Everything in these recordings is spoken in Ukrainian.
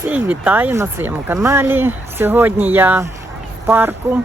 Всіх вітаю на своєму каналі. Сьогодні я в парку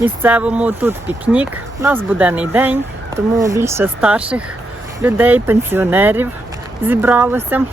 місцевому. Тут пікнік. У нас буденний день, тому більше старших людей, пенсіонерів зібралося.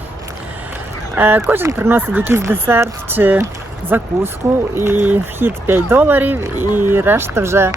Е, Кожен приносить якийсь десерт чи закуску, і вхід 5 доларів, і решта вже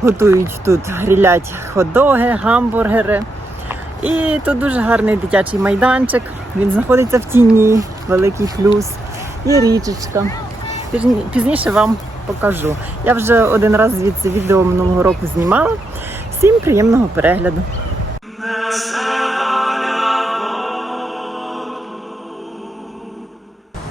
готують тут, грілять хот-доги, гамбургери. І тут дуже гарний дитячий майданчик. Він знаходиться в тіні, великий плюс. І річечка. Пізніше вам покажу. Я вже один раз звідси відео минулого року знімала. Всім приємного перегляду.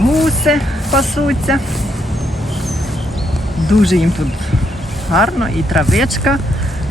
Гуси пасуться. Дуже їм тут гарно і травичка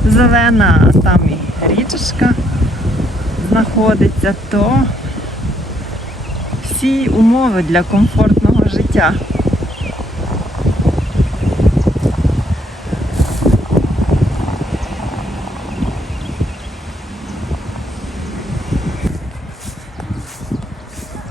зелена, а там і річечка знаходиться, то всі умови для комфортного життя.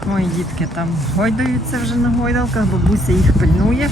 Мої дітки там гойдаються вже на гойдалках, бабуся їх пильнує.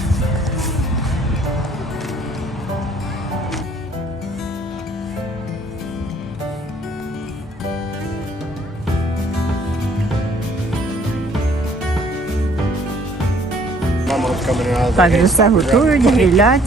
Так, вже все готують, грілять.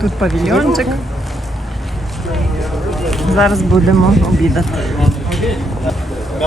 Тут павільйончик. Зараз будемо обідати.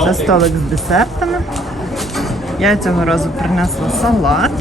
Це столик з десертами. Я цього разу принесла салат.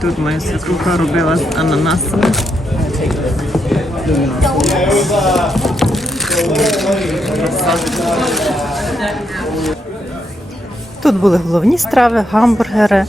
Тут моя свекруха робила з ананасами. Тут були головні страви, гамбургери,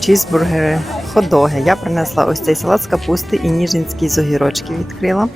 чізбургери, хот-доги. Я принесла ось цей салат з капусти і ніжинський з огірочків відкрила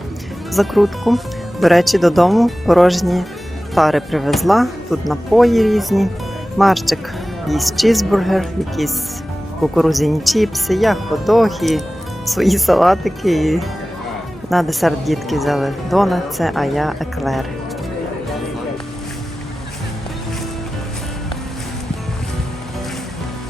закрутку. До речі, додому порожні тари привезла. Тут напої різні. Марчик їсть чізбургер, якісь кукурудзяні чіпси, я хот-дог і свої салатики. І на десерт дітки взяли донатси, а я еклери.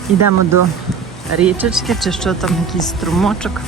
Йдемо до річечки, чи що там, якийсь струмочок.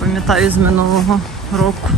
Пам'ятаю з минулого року.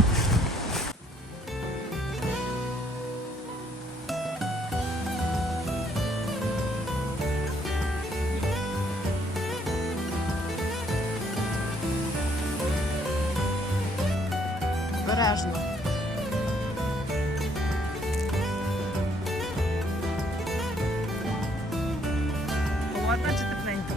Бережно.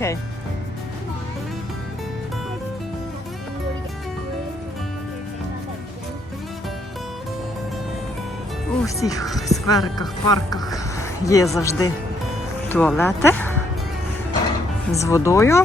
Окей. У всіх сквериках, парках є завжди туалети з водою.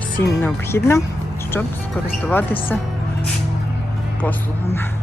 Всім необхідним, щоб скористуватися послугами.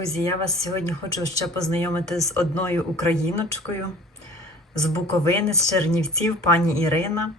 Друзі, я вас сьогодні хочу ще познайомити з одною україночкою з Буковини, з Чернівців, пані Ірина.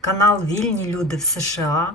Канал Вільні люди в США.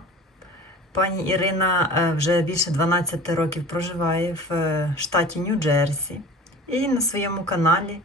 Пані Ірина е, вже більше 12 років проживає в е, штаті Нью-Джерсі і на своєму каналі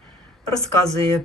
розказує,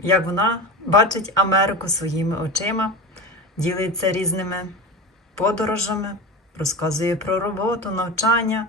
як вона бачить Америку своїми очима, ділиться різними подорожами, розказує про роботу, навчання.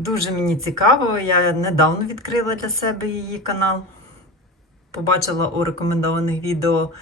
Дуже мені цікаво. Я недавно відкрила для себе її канал. Побачила у рекомендованих відео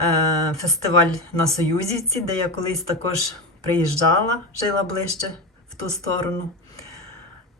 е, фестиваль на Союзівці, де я колись також приїжджала, жила ближче в ту сторону.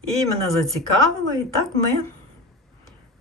І мене зацікавило, і так ми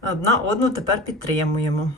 одна одну тепер підтримуємо.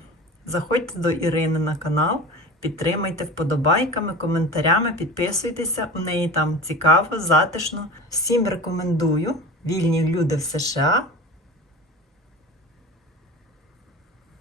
Заходьте до Ірини на канал, підтримайте вподобайками, коментарями, підписуйтеся. У неї там цікаво, затишно. Всім рекомендую. Вільні люди в США.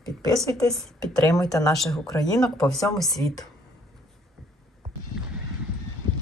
Підписуйтесь, підтримуйте наших українок по всьому світу.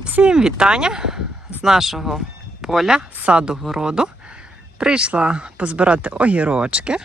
Всім вітання з нашого поля, саду городу. Прийшла позбирати огірочки.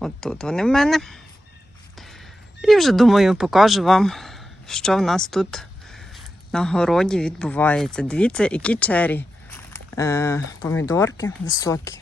От тут вони в мене. І вже думаю, покажу вам, що в нас тут на городі відбувається. Дивіться, які чері е, помідорки високі.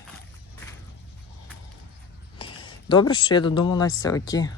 Добре, що я додумалася оті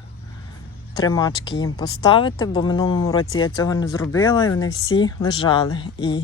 тримачки їм поставити, бо в минулому році я цього не зробила і вони всі лежали і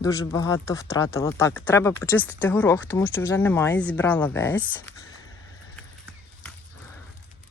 дуже багато втратила. Так, треба почистити горох, тому що вже немає, зібрала весь.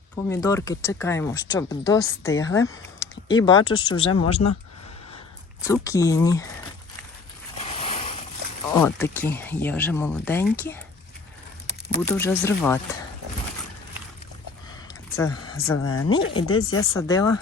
Помідорки чекаємо, щоб достигли. І бачу, що вже можна цукіні. От такі є вже молоденькі. Буду вже зривати. Це зелений. І десь я садила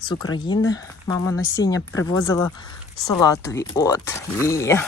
з України. Мама насіння привозила салатові. От, є.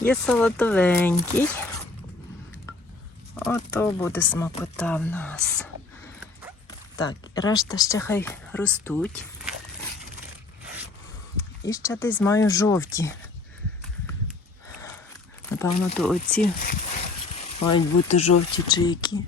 Є салатовенький. Ото буде смакота в нас. Так, решта ще хай ростуть. І ще десь маю жовті. Напевно, то оці мають бути жовті чи які.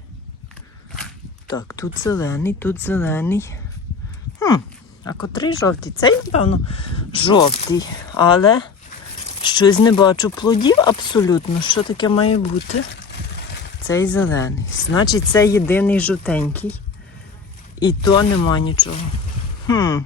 Так, тут зелений, тут зелений. Хм, а котрий жовтий? Цей, напевно, жовтий. Але щось не бачу плодів абсолютно. Що таке має бути? Цей зелений. Значить, це єдиний жовтенький. І то нема нічого. Хм,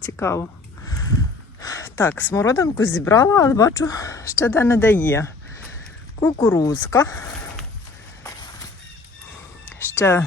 цікаво. Так, смородинку зібрала, але бачу, ще де-не-де є. Кукурузка. Ще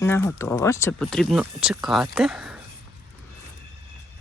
не готова, ще потрібно чекати.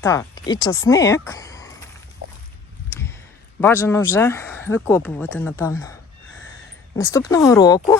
Так, і часник. Бажано вже викопувати, напевно. Наступного року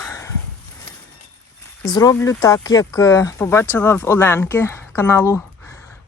зроблю так, як е, побачила в Оленки каналу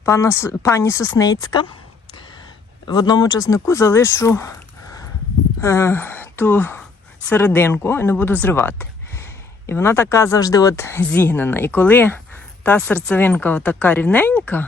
пана, пані Сосницька. В одному часнику залишу е, ту серединку і не буду зривати. І вона така завжди от зігнена. І коли та серцевинка така рівненька,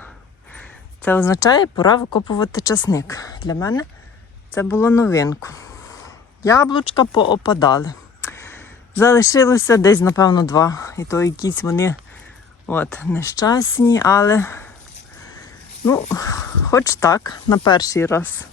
це означає, пора викопувати часник. Для мене це було новинку. Яблучка поопадали. Залишилося десь, напевно, два. І то якісь вони от, нещасні, але ну, хоч так, на перший раз.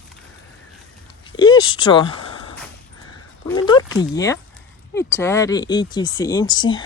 І що? Помідорки є. І чері, і ті всі інші.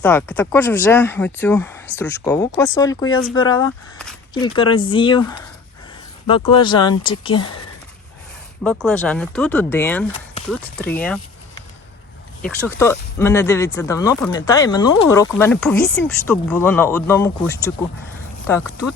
Так, також вже оцю стружкову квасольку я збирала кілька разів. Баклажанчики. Баклажани. Тут один, тут три. Якщо хто мене дивиться давно, пам'ятає, минулого року в мене по 8 штук було на одному кущику. Так, тут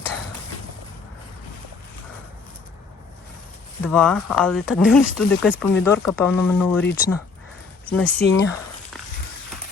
два, але так дивлюсь, тут якась помідорка, певно, минулорічна з насіння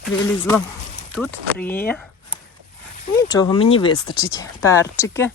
вилізла. Тут три. Нічого, мені вистачить. Перчики.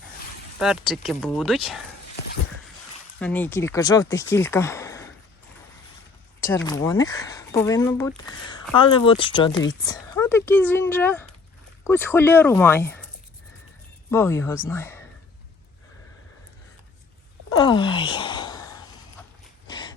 Перчики будуть. У мене є кілька жовтих, кілька червоних повинно бути. Але от що, дивіться, от якийсь він же якусь холєру має. Бог його знає. Ой.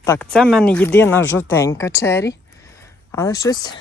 Так, це в мене єдина жовтенька чері. Але щось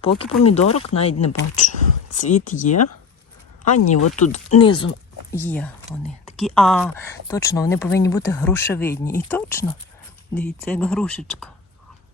поки помідорок навіть не бачу. Цвіт є. А ні, от тут низу є вони. Такі, а, точно, вони повинні бути грушевидні. І точно. Дивіться, як грушечка.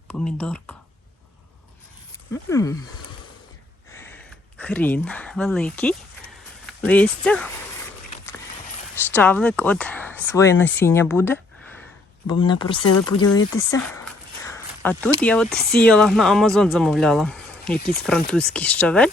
Помідорка. м Хрін великий. Листя. Щавлик от своє насіння буде бо мене просили поділитися. А тут я от сіяла на Амазон замовляла якийсь французький щавель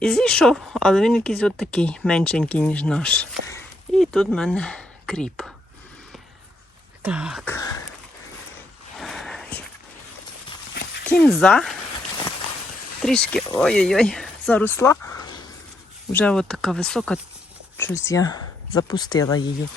і зійшов, але він якийсь от такий меншенький, ніж наш. І тут в мене кріп. Так. Кінза. Трішки ой-ой-ой, заросла. Вже от така висока, щось я запустила її.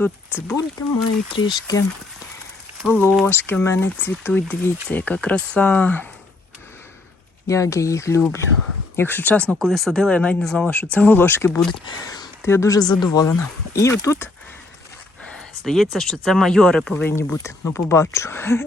Тут цибульки маю трішки. Волошки в мене цвітуть, дивіться, яка краса. Як я їх люблю. Якщо чесно, коли садила, я навіть не знала, що це волошки будуть. то я дуже задоволена. І отут здається, що це майори повинні бути. Ну, побачу.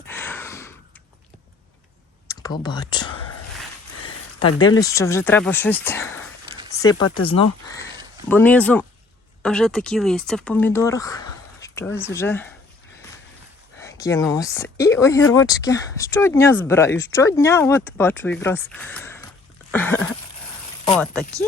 Побачу. Так, дивлюсь, що вже треба щось сипати знов, бо низом вже такі листя в помідорах. Щось вже кинулося. І огірочки щодня збираю. Щодня, от бачу якраз. О, такі.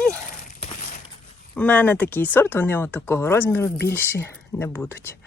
У мене такий сорт, вони такого розміру більші не будуть.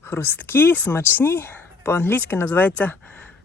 Хрусткі, смачні. По-англійськи називається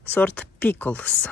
сорт Pickles.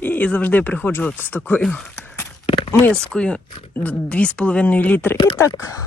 І завжди приходжу от з такою мискою 2,5 літри. І так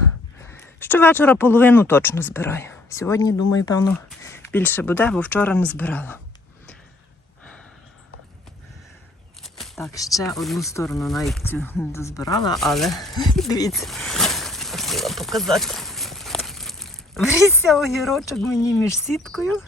щовечора половину точно збираю. Сьогодні, думаю, певно, більше буде, бо вчора не збирала. Так, ще одну сторону навіть цю не дозбирала, але дивіться, хотіла показати. Врісся огірочок мені між сіткою,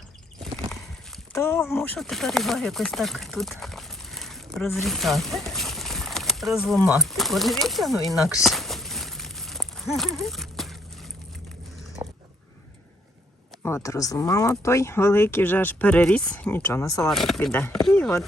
то мушу тепер його якось так тут розрізати, розламати, не витягну інакше. От розламала той великий вже аж переріс, нічого, на салатик піде. І от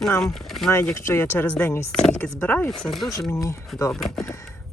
нам, навіть якщо я через день ось стільки збираю, це дуже мені добре.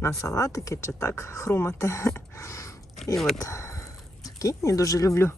На салатики чи так хрумати. І от цукіні дуже люблю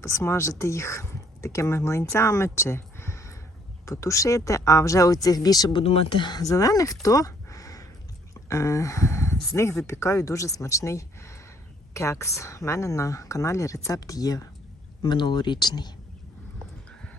посмажити їх такими млинцями чи потушити. А вже оцих більше буду мати зелених, то е, з них випікаю дуже смачний кекс. У мене на каналі рецепт є минулорічний.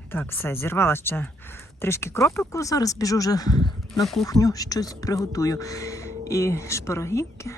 Так, все, зірвала ще трішки кропику. Зараз біжу вже на кухню, щось приготую. І шпарагівки.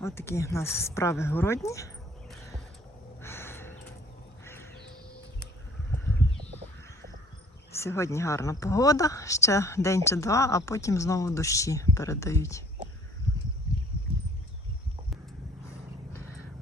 Ось такі у нас справи городні. Сьогодні гарна погода, ще день чи два, а потім знову дощі передають.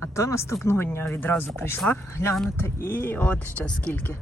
А то наступного дня відразу прийшла глянути і от ще скільки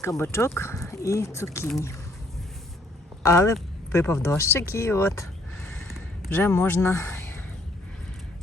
кабачок і цукіні. Але випав дощик і от вже можна,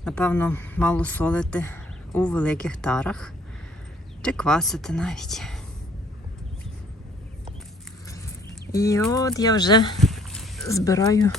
напевно, мало солити у великих тарах чи квасити навіть. І от я вже збираю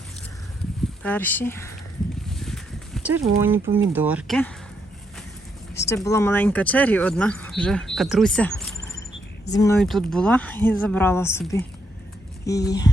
перші червоні помідорки. Ще була маленька чері, одна вже катруся зі мною тут була і забрала собі її.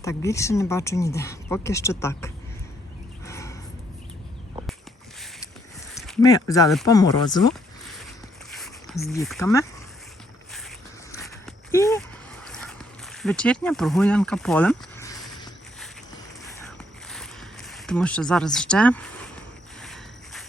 Так, більше не бачу ніде. Поки що так. Ми взяли по морозиву з дітками. І вечірня прогулянка полем. Тому що зараз ще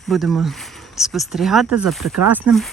будемо спостерігати за прекрасним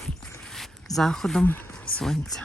заходом сонця.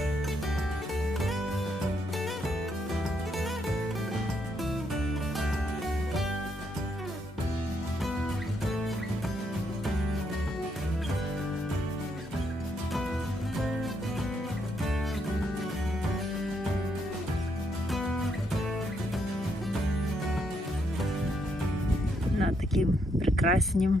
На таким прекраснім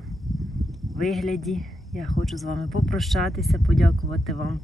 вигляді. Я хочу з вами попрощатися, подякувати вам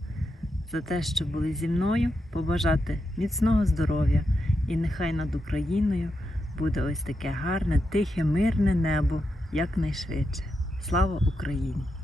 за те, що були зі мною, побажати міцного здоров'я і нехай над Україною буде ось таке гарне, тихе, мирне небо якнайшвидше. Слава Україні!